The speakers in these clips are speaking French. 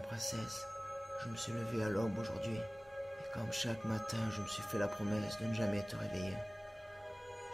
princesse, je me suis levé à l'aube aujourd'hui, et comme chaque matin, je me suis fait la promesse de ne jamais te réveiller.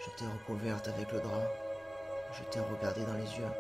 Je t'ai recouverte avec le drap, je t'ai regardé dans les yeux,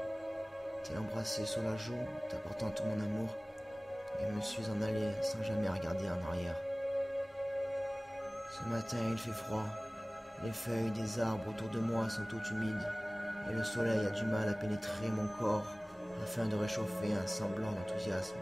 t'ai embrassé sur la joue, t'apportant tout mon amour, et me suis en allé sans jamais regarder en arrière. Ce matin, il fait froid, les feuilles des arbres autour de moi sont toutes humides, et le soleil a du mal à pénétrer mon corps afin de réchauffer un semblant d'enthousiasme.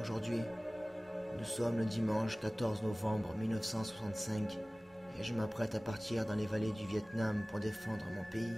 Aujourd'hui, nous sommes le dimanche 14 novembre 1965 et je m'apprête à partir dans les vallées du Vietnam pour défendre mon pays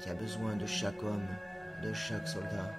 qui a besoin de chaque homme, de chaque soldat.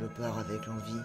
Je pars avec l'envie,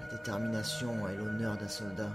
la détermination et l'honneur d'un soldat,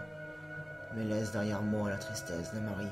mais laisse derrière moi la tristesse d'un mari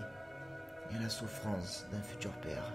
et la souffrance d'un futur père.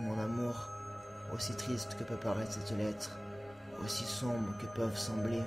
Mon amour, aussi triste que peut paraître cette lettre, aussi sombre que peuvent sembler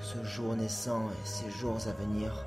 ce jour naissant et ces jours à venir,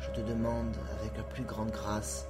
je te demande avec la plus grande grâce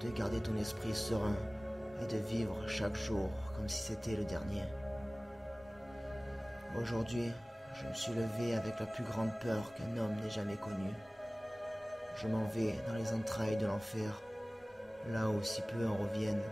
de garder ton esprit serein et de vivre chaque jour comme si c'était le dernier. Aujourd'hui, je me suis levé avec la plus grande peur qu'un homme n'ait jamais connue. Je m'en vais dans les entrailles de l'enfer, là où si peu en reviennent,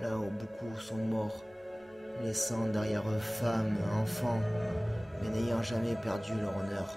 là où beaucoup sont morts, laissant derrière eux femmes, enfants, mais n'ayant jamais perdu leur honneur.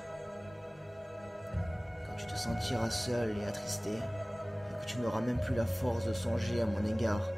Quand tu te sentiras seul et attristé, et que tu n'auras même plus la force de songer à mon égard,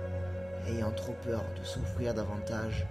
ayant trop peur de souffrir davantage,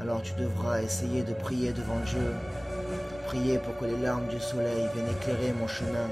alors tu devras essayer de prier devant Dieu, prier pour que les larmes du soleil viennent éclairer mon chemin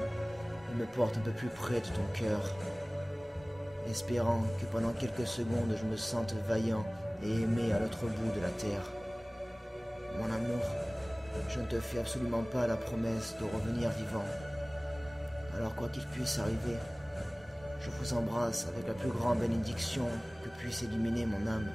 et me portent un peu plus près de ton cœur, espérant que pendant quelques secondes je me sente vaillant et aimé à l'autre bout de la terre. Mon amour, je ne te fais absolument pas la promesse de revenir vivant. Alors quoi qu'il puisse arriver, je vous embrasse avec la plus grande bénédiction que puisse illuminer mon âme,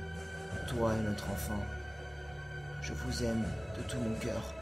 toi et notre enfant. Je vous aime de tout mon cœur.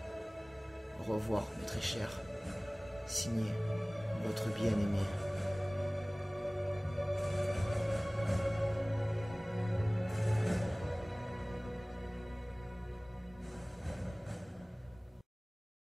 Au revoir, mes très chers. Signé, votre bien-aimé.